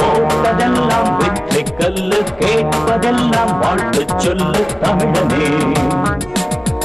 கேட்பதெல்லாம் வெற்றி கல்லு கேட்பதெல்லாம் வாழ்த்து சொல்லு தமிழனே.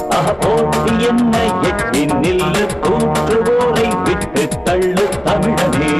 அக போட்டி என்ன எட்டி நில்லு கூற்றுவோரை விட்டு தள்ளு தமிழனே.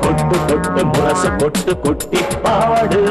கொட்டு கொட்டு முரசு கொட்டு கொட்டி பாடு.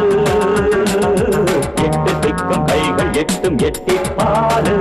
எட்டு திக்கும் கைகள் எட்டும் எட்டி பாடு.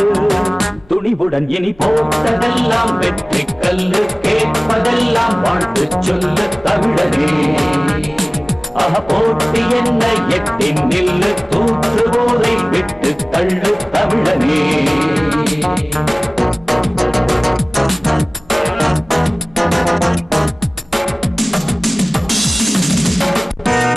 துணிவுடன் இனி போட்டதெல்லாம் வெற்றி கல்லு கேட்பதெல்லாம் வாழ்த்து சொல்லு தமிழனே. அக போட்டி என்ன எட்டி நில்லு தூற்றுவோரை விட்டு தள்ளு தமிழனே.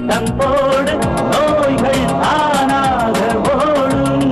காக்க போடு நோய்கள் தானாக ஓடும்.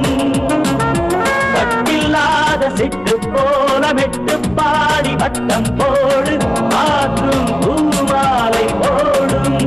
கட்டில்லாத சிட்டு போல மெட்டு பாடி வட்டம் போடு காற்றும் பூமாலை ஓடும்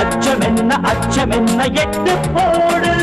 அச்சமென்ன அச்சமென்ன எட்டு போடு.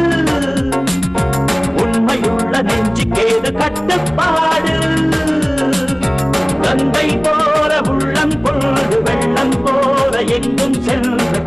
உண்மையுள்ள நெஞ்சுக்கேது கட்டுப்பாடு. தந்தை போ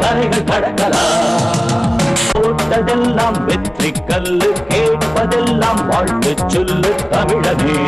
கரைகள் கடக்கலாம். போட்டதெல்லாம் வெற்றி கல்லு கேட்பதெல்லாம் வாழ்த்து சொல்லு தமிழனே.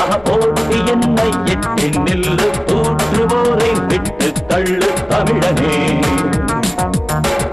அக போட்டி என்னை எட்டி நில்லு தூற்றுவோரை விட்டு தள்ளு தமிழனே.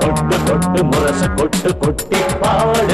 கொட்டு கொட்டு முரசு கொட்டு கொட்டி பாடு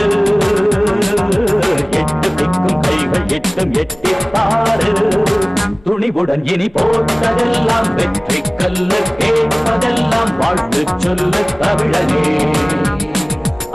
துணிவுடன் இனி போட்டதெல்லாம் வெற்றி கல்லு கேட்பதெல்லாம் வாழ்த்து சொல்லு தமிழனே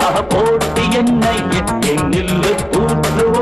அக போட்டி என்னை எட்டி நில்லு தூற்றுவோரை